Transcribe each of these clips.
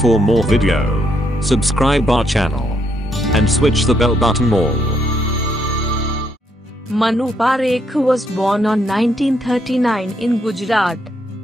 For more video, subscribe our channel and switch the bell button more. Manu Parekh was born on 1939 in Gujarat.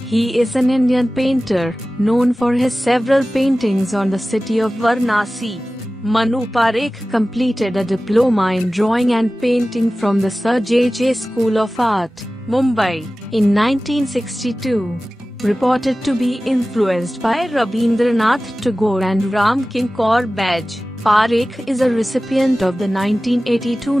He is an Indian painter, known for his several paintings on the city of Varanasi. Manu Parekh completed a diploma in drawing and painting from the Sir J. J. School of Art, Mumbai, in 1962. Reported to be influenced by Rabindranath Tagore and Ram Kinker Baij, Parekh is a recipient of the 1982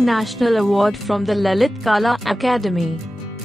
National Award from the Lalit Kala Akademi.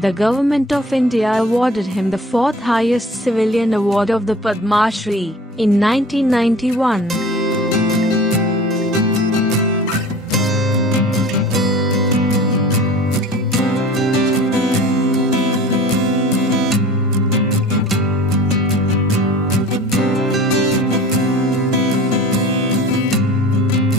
The Government of India awarded him the fourth highest civilian award of the Padma Shri in 1991.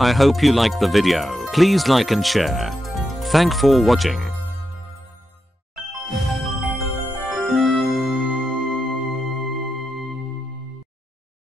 I hope you liked the video. Please like and share. Thank for watching.